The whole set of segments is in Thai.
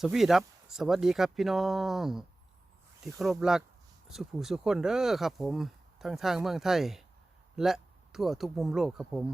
สวีดับ สวัสดีครับพี่น้อง ที่เคารพรักสุผูสุคนเด้อครับผมทั้งทางเมืองไทย และทั่วทุกมุมโลกครับผม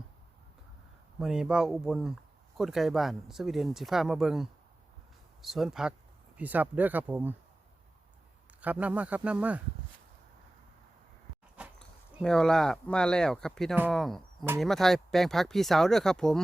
มื่อนี้เบ้าอุบลคนไกลบ้าน สวีเดนสิพามาเบิงสวนผักพี่ซับเด้อครับผม ครับน้ำมาครับน้ำมาแมวล่ามาแล้วครับพี่น้องมื่อนี้มาไทยแปลงผักพี่สาวเด้อครับผม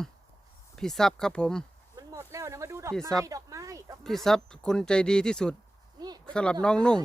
พี่ซับครับผม มันหมดแล้วนะมาดูดอกพี่ไม้ซับ ดอกไม้ดอกไม้ พี่ซับคนใจดีที่สุด นี่สำหรับน้องนุ่ง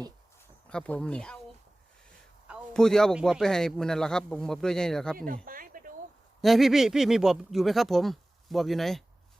ครับผมนี่ ที่เอาเอาผู้ที่เอาบกบวบไปให้มือนั่นละครับบกบวบด้วยไงล่ะครับดนี่อกไม้ไปดูไงพี่พี่พี่มีบวบอยู่ไหมครับ ผมบวบอยู่ไหน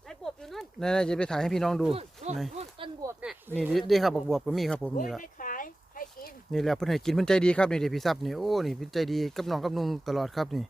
นายบวบอยู่นั่นนายจะไปถ่ายให้พี่น้องดูนู่นไหนนู่นต้นบวบน่ะนี่ดิดิครับบกบวบก็มีครับ ผมโอ้ยนี่ละให้ขายให้กินนี่แหละเพิ่นให้กินเพิ่นใจดีครับนี่เด็พี่ซับนี่โอ้นี่เพิ่นใจดีกับน้องกับนุ่งตลอดครับนี่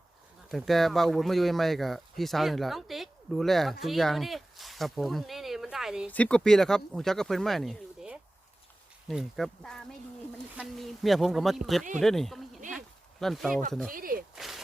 ตั้งแต่บ้าวอุบลมาอยู่ใหม่กับพี่สาวนี่ละน้องติ๊ก ดูแลทุกอย่างดูดิครับผมนี่นี่มันได้นี่สิบกว่าปีแล้วครับหูจักกับเพิ่นมานี่อยู่เด้นี่ครับตาไม่ดีมันมันมีเมียผมก็มาเก็บพุ่นเด้อนี่ก็ไม่เห็นนี่นะลั่นเตานี่สนุกผัชีดิ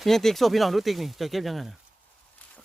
มีหยังติ๊กโซ่พี่น้องดูติ๊กนี่จะเก็บยังไงน่ะ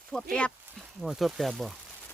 ถั่วเปียบโอ้ยทั่วแปบบ่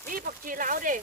นี่ผักชีลาวเด้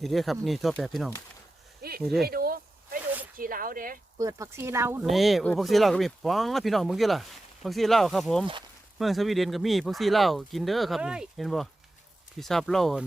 นี่เด้ครับนี่ทั่วแปบพี่น้องนี่นี่ดิให้ดูให้ดูผักชีลาวเด้เปิดผักชีเราดูนี่โอ้พักซีเหล้าก็มีป้องพี่น้องเบิ่งติล่ะพักซีเหล้าครับผม เมืองสวีเดนก็มีพักซีเหล้ากินเด้อครับนี่เห็นบ่ พี่ทราบเล่าอั่น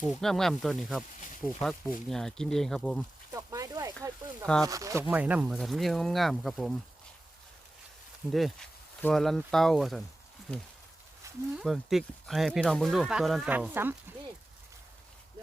ปลูกงามๆตัวนี้ครับปลูกผักปลูกหญ้ากินเองครับผมดอกไม้ด้วยค่อยปลื้มดอกครัไม้บเด้ตกไม้นำว่าซั่นนี่งามๆครับผมนี่เด้ตัวลันเตาว่าซั่นนี่เบิ่งติ๊กให้พี่น้องเบิ่งดูตัวลันเตาซ้นี่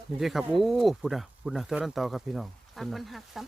นี่เด้ครับโอ้พุ่นน่ะพุ่นน่ะตัวลันเตาครับพี่น้องำผัพุ่กนมัน่ะนหักซ้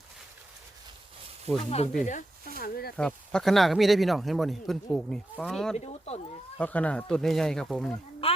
พุ่นต้องหอเบิ่งมติด้วยเด้อต้องหอมด้วยนะครับผักคะน้าก็มีได้พี่น้องเห็นบ่นี่เพิ่นปลูกนี่ป๊านี่ดไปดูต้นเนี่ยผักคะน้าต้นใหญ่ๆครับผมนี่อ้าวตั้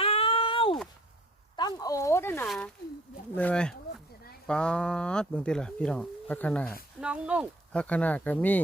งโอ้ด้วยนะได้ไหมป๊าดเบิ่งติล่ะพี่น้องผักคะน้าน้องนุ่งพักขนาก็มี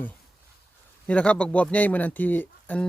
นี่แหละครับบักบวบใหญ่มื้อนั้นที่อัน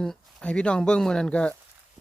ให้พี่น้องเบิ่งมื้อนั้นก็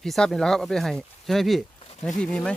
พี่ทราบนี่แหละครับเอาไปให้ใช่ไหมพี่ให้พี่มีไหม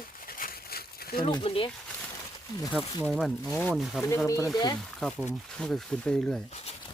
ดูลูกมันดินี่ครับหน่วยมันโอ้นี่ครับมัมันนก็ยังมีกำลังเด้ขึ้นครับผมมันก็ขึ้นไปเรื่อย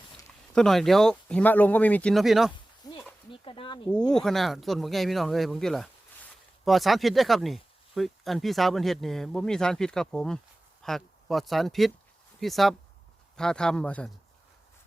ๆตัวหน่อยเดี๋ยวหิมะลงก็ไม่มีกินเนาะพี่เนาะนี่มีกระดานนี่อู้ขนาดต้นบักใหญ่พี่น้องเอ้ยเบิ่งติล่ะปลอดสารพิษได้อครับนี่คื อันพี่สาวเพิ่นเฮ็ดนี่บ่มีสารพิษครับผม ผักปลอดสารพิษ พี่ทรัพย์พาทำว่าซั่น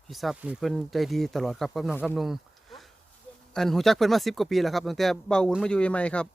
พี่ทรัพย์นี่เพิ่นใจดีตลอดครับกับน้องกับนุงอันหูจักเพิ่นมาสิบกว่าปีแล้วครับตั้งแต่เบาอุ่นมาอยู่ใหม่ครับ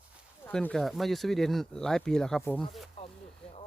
เพิ่นก็มาอยู่สวีเดนหลายปีแล้วครับ ผม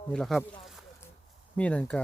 นี่แหละครับ มีนั่นก็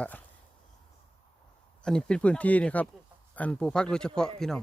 อันนี้เป็นพื้นที่นี่ครับ อันปลูกพักโดยเฉพาะพี่น้อง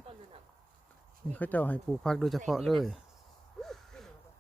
นี่เขาเจ้าให้ปลูกพักโดยเฉพาะเลย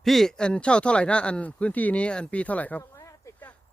พี่อันเช่าเท่าไหร่นะอันพื้นที่นี้อันปีเท่าไหร่ครับ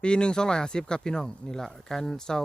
ปีหนึ่งสองร้อยห้าสิบครับพี่น้องนี่แหละการเซา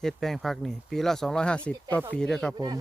เฮ็ดแปลงพักนี่ ปีละสองร้อยห้าสิบต่อปีเด้อครับผม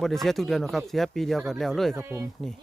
บ่ได้เสียทุกเดือนหรอกครับเสียปีเดียวก็แล้วเลยครับผมนี่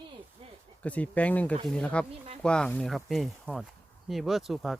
กระสีแป้งหนึ่งกระสีนี้นะครับ กว้างเนี่ยครับนี่หอดนี่เบิร์ดสูผัก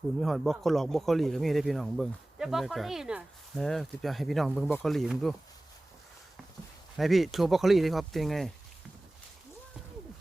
หุ่นมีหอดบล็อกโคลอกบล็อกโคลีก็มีได้พี่น้องเบิ่งจะบอกเขานี่น่ะเนอะจะจะให้พี่น้องเบิ่งบล็อกโคลีมึงดูให้พี่โชว์บล็อกโคลีดิครับเป็นไง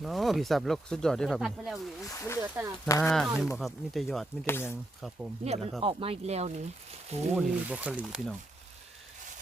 เนาะพี่สับแล้วสุดยอดเด้วยครับตัดนี่ไปแล้วนี่มันเหลือแต่น่าเห็นบ่ครับมีแต่ยอดมีแต่หยังครับผมเนี่นี่ยแหมันละครับออกมาอีกแล้วนี่โอ้นี่บล็อกโคลีพี่น้อง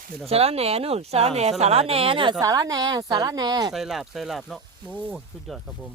นี่แหละคสารับระแหน่นู่นสาระแหน่อ่าสาระแหน่สาระแหน่น่ะสาระแหน่สาระแหน่ใส่ลาบใส่ลาบเนาะโอ้สุดยอดครับผม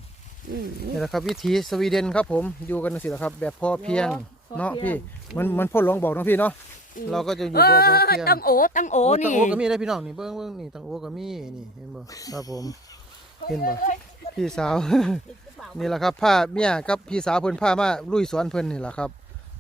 อืมนี่แหละครับวิถีสวีเดนครับผมอยู่กันสิแหละครับ แบบพอเพียงเนอะเนาะพอเพียงพี่มันมันพ่อหลวงบอกเนาะพี่เนาะเราก็จะอยู่เอแบบพออเพียงตั้งโอตั้งโอโอ้ตันี่งโอก็มีได้พี่น้องนี่เบิ้งเบิ้งนี่ตังโอก็มีนี่เห็นบ่ครับผมเห็นบ่ พี่สาว นี่แหละครับผ้าเมียกับพี่สาวเพิ่นผ้ามาลุยสวนเพิ่นนี่แหละครับ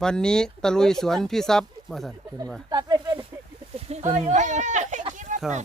วันนี้ตะลุยสวนพี่ซับมาสั่นเห็นบ่ตัดไปเป็นเพิ่นครับ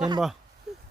เห็นบ่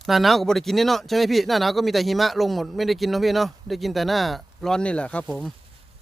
หน้าหนาวก็บ่ได้กินนี่เนาะใช่ไหมพี่หน้าหนาวก็มีแต่หิมะลงหมดไม่ได้กินเนาะพี่เนาะได้กินแต่หน้าร้อนนี่แหละครับ ผม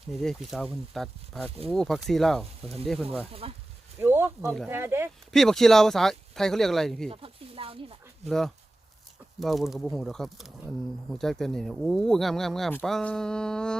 นี่เด้พี่สาวเพิ่นตัดผักอู้ผักซีลาวเพิ่นเด้เพิ่นว่าอยู่ของแท้เด้พี่ผักชีลาวภาษาไทยเขาเรียกอะไรนี่พี่ำผักชีเรานี่แหละเหรอ บ้าบนกับบุหูดอกครับอันหูแจ็คเต้นนี่เนี่ยอู้งามงามงามป้า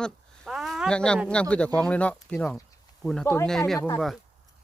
ดป๊ดงามงามงามคือเจากของเลยเนาะพี่น้องปูนะต้นใหญ่เมียผมว่า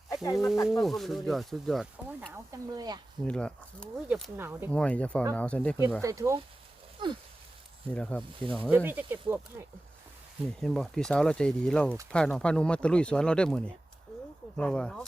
ไอ้ใจโอ้มาตัดต้นมันสุดดูยอดสุดยอดโอ้ยหนาวจังเลยอะนี่ละโอ้ยอย่าหนาวเด็กง่อยจะฝ่าหนาวสันได้เพิ่เก็นบว่าใส่ถุงนี่แหละครับพี่น้องเดี๋เอ้ยวยพี่จะเก็บบวบให้นี่เห็นบ่พี่สาวเราใจดีเราพาน้องพานุ่งมาตะลุยสวนเราได้อมื้อนี่ อืมสงสเราว่า เนะ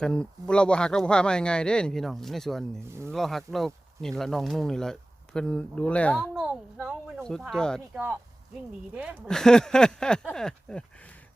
กันเราบ่หักเราบ่พามาง่ายๆเด้นี่พี่น้องในสวนนี่เราหักเรา นี่ละน้องนุ่งนี่ละเพิ่นดูแล น้องหนุ่งน้องไม่หนุ่งสุดพายอดพี่ก็วิ่งหนีเด้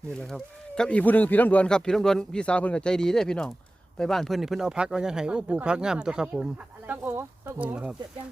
นี่แหละครับกับอีกผู้หนึงพี่ลำดวนครับพี่ลำดวนพี่สาวเพิ่นก็ใจดีเด้อพี่น้องไปบ้านเพิ่นนี่เพิ่นเอาพักเอาหยังให้โอ้ปลูกพักงามตัวครับผม ต้องโอต้องโอนี่แหละครับ เจ็บยัง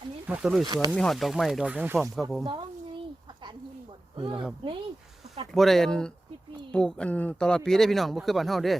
อันนี้มาตะลุยสวนมีหอดดอกไม้ดอกหยังพร้อมครับผมร้องนี่ผักกาดหินบนนี่แหละครับนี่ผักกาดบ่ได้อันพี่พี่ปลูกอันตลอดปีได้พี่น้องบ่คือบ้านเฮาเด้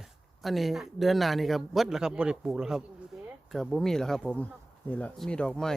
อันนี้เดือนหน้านี่ก็เบิดแล้วครับบ่ได้ปลูกแล้วครับอยู่เด้ก็บ่มีแล้วครับผม นี่ล่ะมีดอกไม้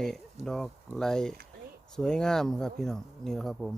ดอกไหลสวยงามครับพี่น้องนี่แหละครับผม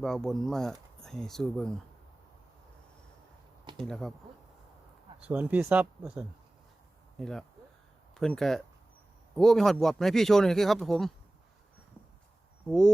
เบาบนมาให้สู้เบิ่งนี่แหละครับสวนพี่ทรัพย์ว่าซั่นนี่ล่ะเพิ่นก็โอ้มีหอดบวบในพี่โชว์หน่อยสิครับผมโอ้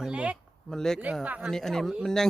เห็นบ่เล็กมันเล็กเล็กอ่ากว่าอันนี้หัอันนนี้เก่าอีกมันยัง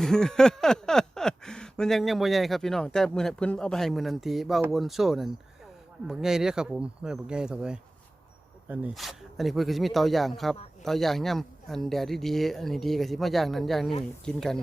มันยังยังบ่ใหญ่ครับพี่น้องแต่มือนั้นเพิ่นเอาไปให้มือนันทีเบ้าบนโซ่นั่น บักใหญ่เด้อครับผมน้อยบักใหญ่เท่าไหร่อันนี้ อันนี้เพิ่นก็สิมีเตาย่างครับเตาย่างย่ำอันแดดดีๆอันนี้ดีก็สิมาย่างนั้นย่างนี่กินกัน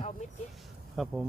ครับผม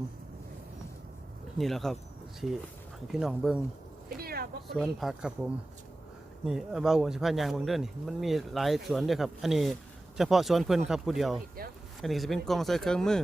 นี่แหละครับสิให้พี่น้องเบิ่งไอ้อกสวนผักครับผม นี่เบาบนสิพายางเบิ่งเด้อนี่มันมีหลายสวนด้อครับ อันนี้เฉพาะสวนเพิ่นครับผู้เดียว อันนี้จะเป็นกองใส่เครื่องมือ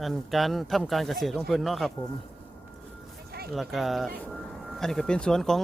อันการทำการเกษตรของเพิ่นเนาะครับผมแล้วก็ อันนี้ก็เป็นสวนของ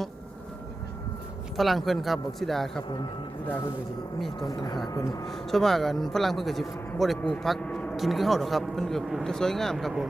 ฝรั่งเพิ่อนครับบักซิดาครับผมซิดาเพิ่อนก็สิมีต้นปัญหาเพิ่อนส่วนมากอันฝรั่งเพิ่อนก็สิบ่ได้ปลูกผักกินคือเฮาดอกครับ เพิ่อนก็ปลูกจะสวยงามครับผม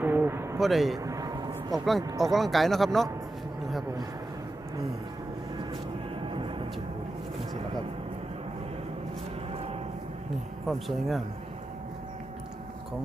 ปลูกพอได้ออกกำลังออกกำลังกายเนาะครับเนาะนี่ครับผมนี่เพิ่นสิปลูกจังซี่ล่ะครับนี่ความสวยงามของ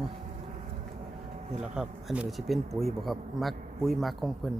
นี่แหละครับ อันนี้ก็จะเป็นปุ๋ยบ่ครับมักปุ๋ยมักของเพิ่อน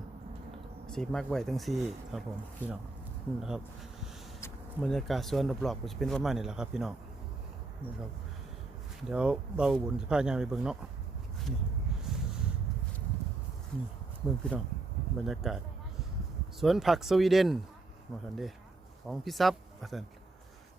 สีมักไว้ทั้งสี่ครับผมพี่น้องนี่นะครับบรรยากาศสวนรอบๆก็จะเป็นประมาณนี้แหละครับพี่น้องนี่ครับ เดี๋ยวเบาบุญจะพาย่างไปเบิ่งเนาะนี่นี่เบิ่งพี่น้องบรรยากาศ สวนผักสวีเดนมาสันเดของพี่ซับมาสัน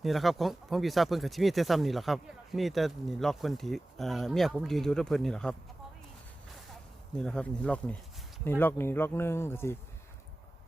นี่แหละครับของของพี่ทราบเพิ่นก็สิมีแต่ซ้ำนี่แหละครับมีแต่นี่ล็อกเพิ่นที่อ่าเมียผมยืนอยู่ด้วยเพิ่นนี่แหละครับ นี่แหละครับนี่ล็อกนี่นี่ล็อกนี่ล็อกหนึงก็สิ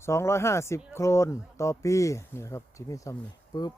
250 โครนต่อปีนี่แหละครับสิมีซ้ำนี่ปึ๊บ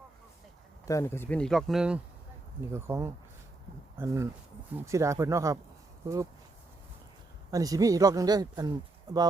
แต่อันนี่ก็สิเป็นอีกล็อกหนึงนี่ก็ของอันสิดาเพิ่นเนาะครับปึ๊บอันนี้สิมีอีกล็อกหนึงเด้ออันเบา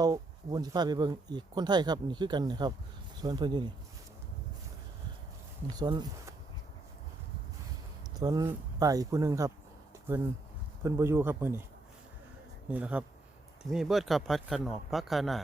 วนสิพาไปเบิ่งอีกคนไทยครับนี่คือกันนะครับสวนเพิ่นอยู่นี่สวนสวนป่าอีกผู้หนึ่งครับเพิ่นเพิ่นบอยู่ครับเพิ่นนี่นี่แหละครับที่มีเบิดครับพัดขนอกพักคาหนา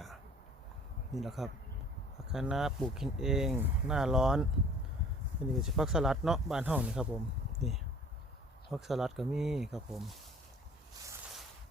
นี่แหละครับพักคาหนาปลูกกินเอง หน้าร้อนอันนี้ก็จะพักสลัดเนาะบ้านห้องนี่ครับผมนี่พักสลัดก็มีครับผม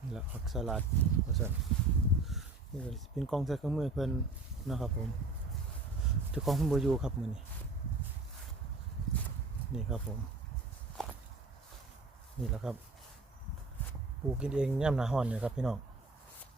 นี่แหละพักสลัดว่าซั่นนี่ก็สิเป็นกล่องใส่เครื่องมือเพิ่นนะครับผมจ้าของเพิ่นบอยู่ครับมือนี้นี่ครับผมนี่แหละครับปลูกกินเองย่ำหนาห่อนเนี่ยครับพี่น้อง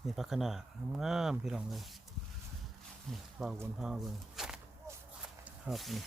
นี่พักขนาดงามพี่น้องเลย นี่เฝ้าบนผ้าเบิ่งครับนี่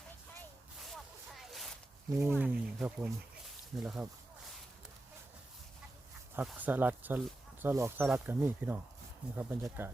นี่ครับผมนี่แหละครับผักสลัดสลสลอกสลัดกับนี่พี่น้องนี่ครับบรรยากาศ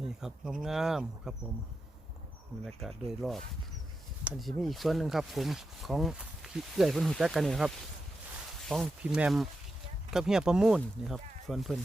นี่ครับงามๆครับผมบรรยากาศโดยรอบ อันนี้มีอีกส่วนหนึ่งครับ ผมของพี่เอื้อยเพิ่นหูจักกันนี่ครับ ของพี่แมมกับเฮียประมูลนี่ครับส่วนเพิ่น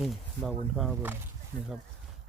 นี่บ่าวบนฟ้าเบิ่งนี่ครับ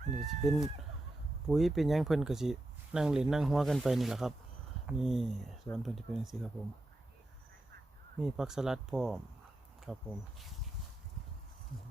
นนี้สิเป็นปุ๋ยเป็นยังเพิ่นก็สินั่งเล่นนั่งหัวกันไปนี่แหละครับ นี่ส่วนเพิ่นที่เป็นจังซี่ครับผมมีผักสลัดพร้อมครับผม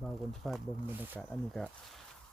บาวบนฟ้าเบิ่งบรรยากาศอันนี้ก็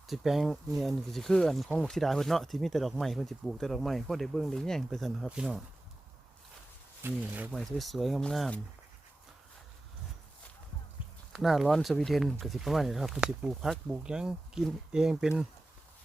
สิแปลงนี่อันนี้ก็สิคืออันของมุกสิดาเพิ่นเนาะที่มีแต่ดอกไม้เพิ่นสิปลูกแต่ดอกไม้พอได้เบิ่งได้แย่งไปซั่นครับพี่น้องนี่ดอกไม้สวยๆงามๆหน้าร้อนสวีเดนก็สิประมาณนี้ครับเพิ่นสิปลูกผักปลูกยังกินเองเป็น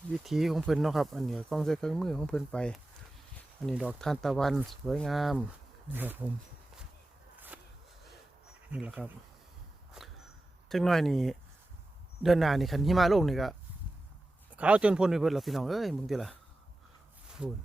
วิถีของเพิ่นเนาะครับ อันนี้กล้องใส่เครื่องมือของเพิ่นไป อันนี้ดอกทานตะวันสวยงามนี่ครับผมนี่แหละครับจักหน่อยนี่เดือนหน้านี่คันหิมะลงนี่ก็ขาวจนพ้นไปเบิดแล้วพี่น้องเอ้ยมึงติล่ะพูน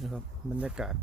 นะครับบรรยากาศ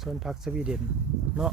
สวนพักสวีเดนเนาะ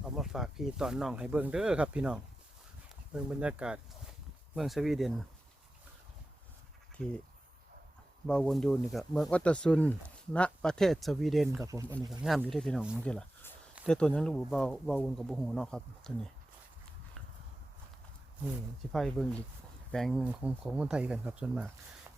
เอามาฝากพี่ตอนน้องให้เบิ่งเด้อครับพี่น้องเบิ่งบรรยากาศเมืองสวีเดน ที่บาวนอยู่นี่ก็เมืองออตเตอร์ซุนณประเทศสวีเดนครับผมอันนี้ก็งามอยู่ได้พี่น้องมึงติล่ะแต่ตัวนั้นรู้เบาเบาวนกับบุหูเนาะครับตัวนี้นี่สิพาไปเบิ่งอีกแปลงหนึ่งของของคนไทยกันครับส่วนมาก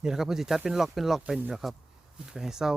นี่แหละครับเพิ่นสิจัดเป็นล็อกเป็นล็อกไปนี่แหละครับก็ให้เศร้า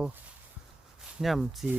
ย่ำสี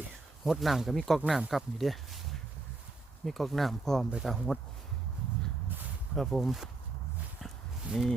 หดน้ำก็มีกอกน้ำครับนี่เด้มีกอกน้ำพร้อมไปตาหดครับผมนี่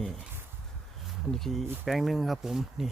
อันนี้คืออีกแปลงหนึ่งครับผมนี่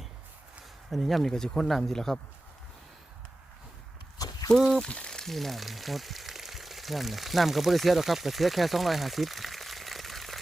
อันนี้ย่ำนี่ก็จะค้นน้ำสิแล้วครับปึ๊บนี่น้ำหดย่ำน้ำกับบริเสียหรอกครับก็เสียแค่สองร้อยห้าสิบ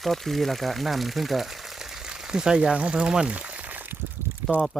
ต่อปีแล้วก็น้ำเพิ่งก็เพิ่งใส่ยางของไปของมัน ต่อไป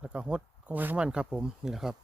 แล้วก็หดของไปของมันครับผมนี่แหละครับ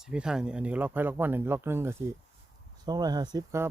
สิพิทางนี่อันนี้ก็ล็อกไปล็อกมันอันนี้ล็อกหนึงก็สิสองร้อยห้าสิบครับ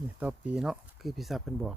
นี่ต่อปีเนาะคือพี่ทราเป็นบอก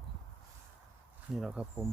นี่แหละครับผม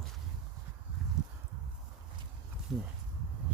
นี่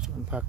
สวนผัก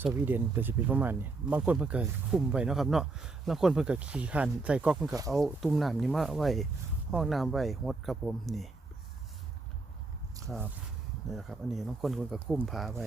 สวีเดนก็จะเป็นประมาณนี้บางคนเพิ่นก็คุ้มไว้นะครับเนาะบางคนเพิ่นก็ขี่ขันใส่ก๊อกเพิ่นก็เอาตุ้มน้ำนี่มาไว้ห้องน้ำไว้หดครับผมนี่ครับนี่แหละครับ อันนี้บางคนเพิ่นก็คุ้มผาไว้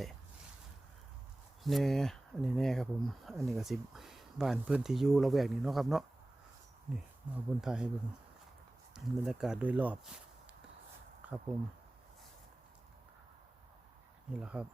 แน่อันนี้แน่ครับผม อันนี้ก็สิบ้านเพื่อนที่อยู่ละแวกนี้เนาะครับเนาะนี่มาบนถ่ายให้เบิ่งบรรยากาศโดยรอบ ครับผม นี่แหละครับ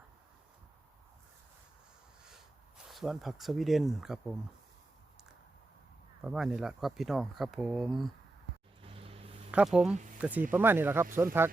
สวนผักสวีเดนครับผม ประมาณนี้แหละครับพี่น้องครับผม ครับผมกระสีประมาณนี้แหละครับสวนผัก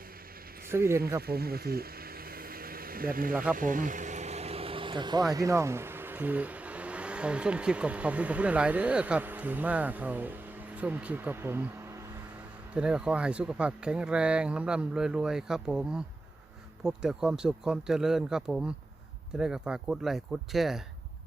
สวีเดนครับผมกสีแบบนี้แหละครับผมก็ขอให้พี่น้องที่เขาชมคลิปกับขอบคุณขอบคุณหลายเด้อครับที่มากเขาชมคลิปกับผมจะได้ก็ขอให้สุขภาพแข็งแรงน้ำร่ำรวยๆครับผม พบแต่ความสุขความเจริญครับผม จะได้กับฝากกดไลค์กดแชร์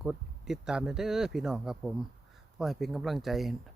กดติดตามเด้อพี่น้องครับผมขอให้เป็นกำลังใจ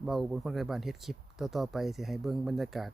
เบาบนคนไกลบ้านเฮ็ดคลิปต่อๆไปสิให้เบิ่งบรรยากาศ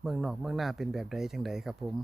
เมืองนอกเมืองหน้าเป็นแบบใดจังใดครับผม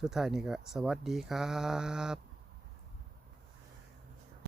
สุดท้ายนี่ก็สวัสดีครับ